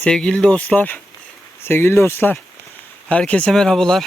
Sevgili dostlar, sevgili dostlar, herkese merhabalar.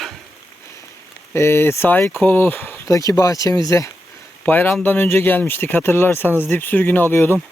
Ee, sahil koldaki bahçemize bayramdan önce gelmiştik. Hatırlarsanız dip sürgünü alıyordum.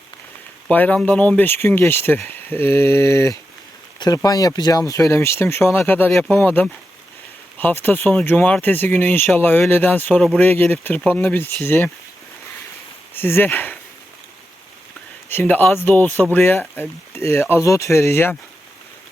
Bayramdan 15 gün geçti. Ee, tırpan yapacağımı söylemiştim. Şu ana kadar yapamadım. Hafta sonu cumartesi günü inşallah öğleden sonra buraya gelip tırpanını biçeceğim. Size Şimdi az da olsa buraya e, azot vereceğim.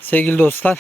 Sevgili dostlar.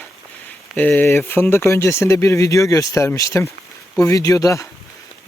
E, fındık öncesinde bir video göstermiştim. Bu videoda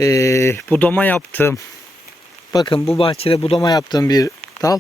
e, budama yaptığım bakın bu bahçede budama yaptığım bir dal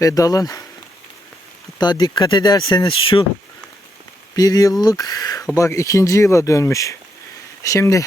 ve dalın hatta dikkat ederseniz şu bir yıllık bak ikinci yıla dönmüş. Şimdi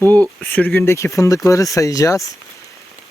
bu sürgündeki fındıkları sayacağız.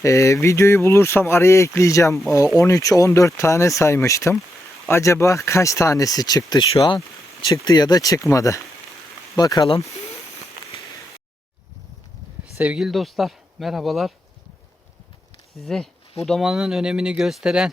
Ee, videoyu bulursam araya ekleyeceğim. 13-14 tane saymıştım. Acaba kaç tanesi çıktı şu an? Çıktı ya da çıkmadı. Bakalım. Sevgili dostlar, merhabalar. Size budamanın önemini gösteren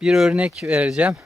bir örnek vereceğim.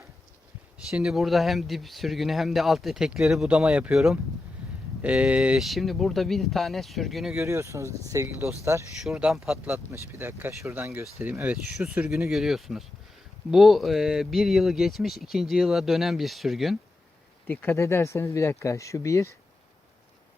Şimdi burada hem dip sürgünü hem de alt etekleri budama yapıyorum. Ee, şimdi burada bir tane sürgünü görüyorsunuz sevgili dostlar. Şuradan patlatmış. Bir dakika şuradan göstereyim. Evet şu sürgünü görüyorsunuz. Bu e, bir yılı geçmiş ikinci yıla dönen bir sürgün. Dikkat ederseniz bir dakika. Şu bir.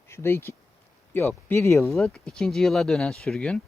Şu da iki. Yok bir yıllık ikinci yıla dönen sürgün.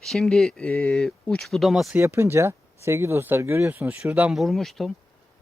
Şimdi e, uç budaması yapınca sevgili dostlar görüyorsunuz şuradan vurmuştum.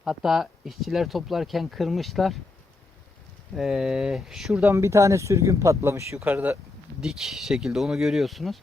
Hatta işçiler toplarken kırmışlar. Ee, şuradan bir tane sürgün patlamış yukarıda dik şekilde onu görüyorsunuz.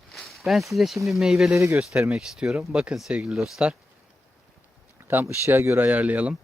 Ben size şimdi meyveleri göstermek istiyorum. Bakın sevgili dostlar. Tam ışığa göre ayarlayalım.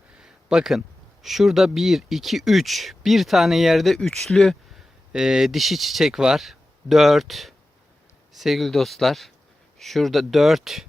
Bakın şurada 1, 2, 3. Bir tane yerde üçlü e, dişi çiçek var. 4. Sevgili dostlar. Şurada 4,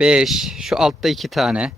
5. Şu altta 2 tane.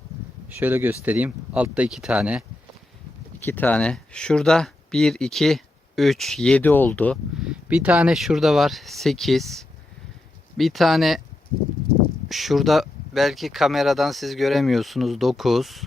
Şöyle göstereyim. Altta 2 tane. 2 tane. Şurada 1, 2, 3, 7 oldu. Bir tane şurada var 8. Bir tane şurada belki kameradan siz göremiyorsunuz 9.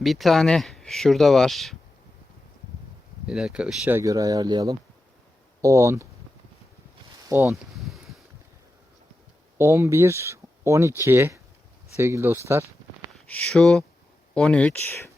Bir tane şurada var. Bir dakika ışığa göre ayarlayalım. 10. 10. 11, 12 sevgili dostlar. Şu 13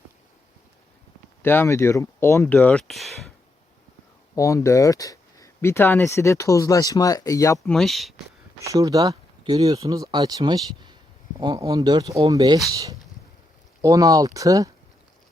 Devam ediyorum. 14 14 bir tanesi de tozlaşma yapmış. Şurada görüyorsunuz açmış. 14 15 16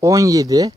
17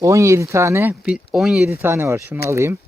17 tane bir 17 tane var. Şunu alayım.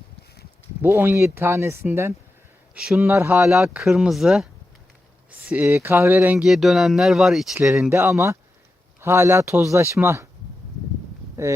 Bu 17 tanesinden şunlar hala kırmızı e, kahverengiye dönenler var içlerinde ama hala tozlaşma ee,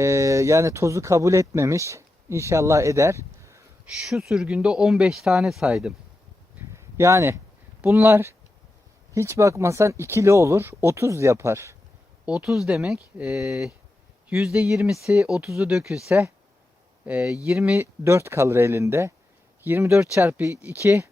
yani tozu kabul etmemiş. İnşallah eder. Şu sürgünde 15 tane saydım. Yani bunlar hiç bakmasan 2 kilo olur. 30 yapar. 30 demek e, %20'si 30'u dökülse e, 24 kalır elinde. 24 çarpı 2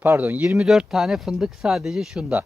pardon 24 tane fındık sadece şunda.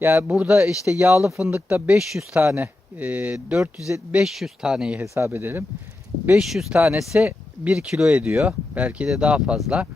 Yani burada işte yağlı fındıkta 500 tane 400 500 taneyi hesap edelim. 500 tanesi 1 kilo ediyor. Belki de daha fazla.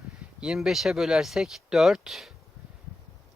25'e bölersek 4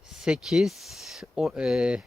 8 o, e,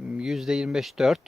%25 4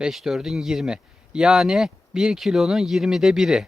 5 4'ün 20. Yani 1 kilonun 20'de biri.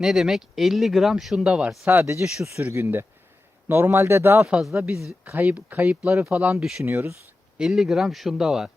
Ne demek? 50 gram şunda var. Sadece şu sürgünde. Normalde daha fazla biz kayıp kayıpları falan düşünüyoruz. 50 gram şunda var.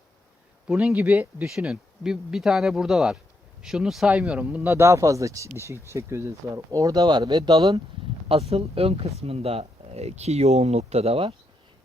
Bunun gibi düşünün. Bir, bir tane burada var. Şunu saymıyorum. Bunda daha fazla dişi çiçek gözdesi var. Orada var ve dalın asıl ön kısmındaki yoğunlukta da var.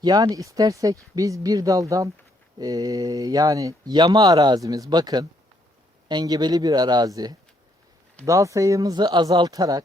Yani istersek biz bir daldan e, yani yama arazimiz bakın engebeli bir arazi. Dal sayımızı azaltarak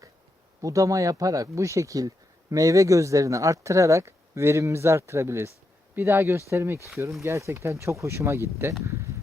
budama yaparak bu şekil meyve gözlerini arttırarak verimimizi arttırabiliriz. Bir daha göstermek istiyorum. Gerçekten çok hoşuma gitti.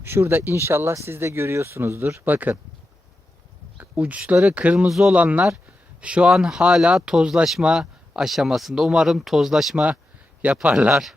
Şurada inşallah siz de görüyorsunuzdur. Bakın. Uçları kırmızı olanlar şu an hala tozlaşma aşamasında. Umarım tozlaşma yaparlar.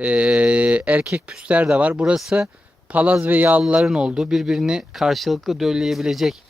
Ee, erkek püsler de var. Burası palaz ve yağlıların olduğu, birbirini karşılıklı dölleyebilecek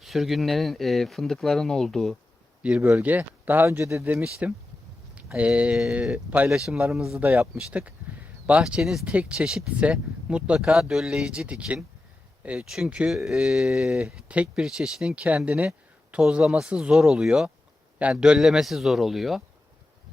sürgünlerin, e, fındıkların olduğu bir bölge. Daha önce de demiştim. E, paylaşımlarımızı da yapmıştık. Bahçeniz tek çeşit ise mutlaka dölleyici dikin. E, çünkü e, tek bir çeşidin kendini tozlaması zor oluyor. Yani döllemesi zor oluyor.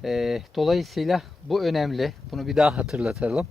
E, dolayısıyla bu önemli. Bunu bir daha hatırlatalım.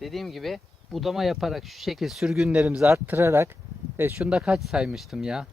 Dediğim gibi budama yaparak şu şekilde sürgünlerimizi arttırarak e, şunda kaç saymıştım ya?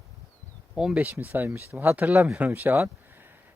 15 mi saymıştım? Hatırlamıyorum şu an.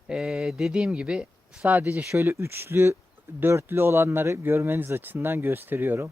E, dediğim gibi sadece şöyle üçlü, dörtlü olanları görmeniz açısından gösteriyorum.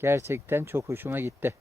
Gerçekten çok hoşuma gitti.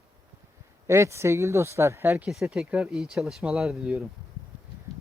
Evet sevgili dostlar, herkese tekrar iyi çalışmalar diliyorum.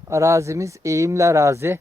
Arazimiz eğimli arazi.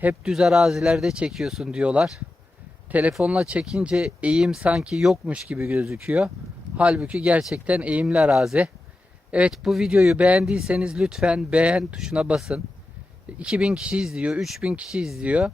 Hep düz arazilerde çekiyorsun diyorlar. Telefonla çekince eğim sanki yokmuş gibi gözüküyor. Halbuki gerçekten eğimli arazi. Evet bu videoyu beğendiyseniz lütfen beğen tuşuna basın. 2000 kişi izliyor, 3000 kişi izliyor.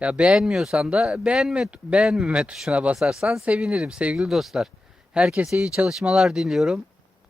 Ya beğenmiyorsan da beğenme beğenmeme tuşuna basarsan sevinirim sevgili dostlar. Herkese iyi çalışmalar diliyorum.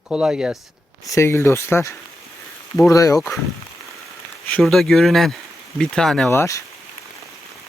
Kolay gelsin. Sevgili dostlar, burada yok. Şurada görünen bir tane var.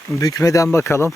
Bükmeden bakalım.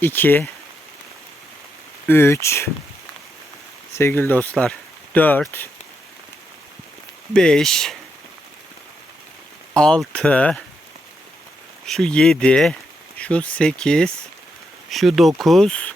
2 3 Sevgili dostlar 4 5 6 şu 7 şu 8 şu 9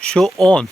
şu 10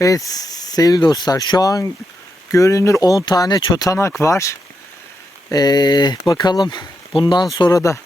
Evet sevgili dostlar şu an görünür 10 tane çotanak var. Ee, bakalım bundan sonra da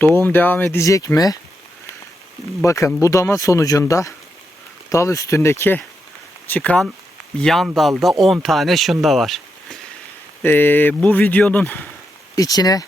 doğum devam edecek mi? Bakın budama sonucunda dal üstündeki çıkan yan dalda 10 tane şunda var. Ee, bu videonun içine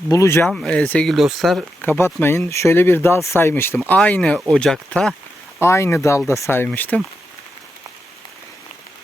bulacağım ee, sevgili dostlar. Kapatmayın. Şöyle bir dal saymıştım. Aynı ocakta aynı dalda saymıştım.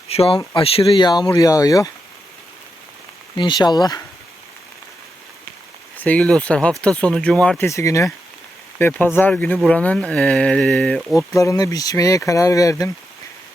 Şu an aşırı yağmur yağıyor. İnşallah sevgili dostlar hafta sonu cumartesi günü ve pazar günü buranın eee, otlarını biçmeye karar verdim.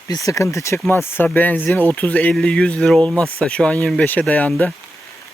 Bir sıkıntı çıkmazsa benzin 30 50 100 lira olmazsa şu an 25'e dayandı.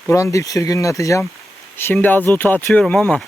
Buranın dip sürgününü atacağım. Şimdi azotu atıyorum ama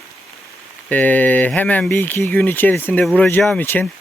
eee, hemen bir iki gün içerisinde vuracağım için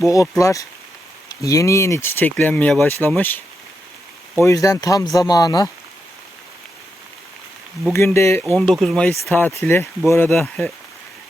bu otlar yeni yeni çiçeklenmeye başlamış. O yüzden tam zamanı. Bugün de 19 Mayıs tatili. Bu arada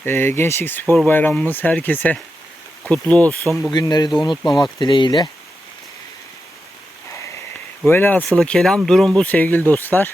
e, Gençlik Spor Bayramımız herkese kutlu olsun. Bugünleri de unutmamak dileğiyle. Velhasılı kelam durum bu sevgili dostlar.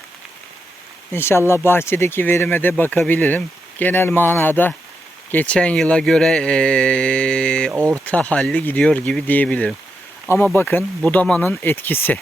İnşallah bahçedeki verime de bakabilirim. Genel manada geçen yıla göre e, orta halli gidiyor gibi diyebilirim. Ama bakın budamanın etkisi.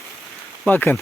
Bakın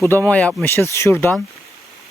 budama yapmışız şuradan.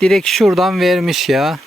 Direkt şuradan vermiş ya.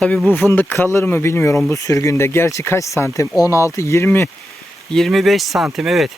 Tabi bu fındık kalır mı bilmiyorum bu sürgünde. Gerçi kaç santim? 16, 20, 25 santim evet.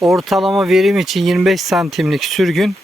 Ortalama verim için 25 santimlik sürgün.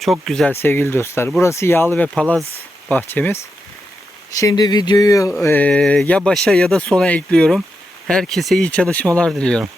Çok güzel sevgili dostlar. Burası yağlı ve palaz bahçemiz. Şimdi videoyu e, ya başa ya da sona ekliyorum. Herkese iyi çalışmalar diliyorum.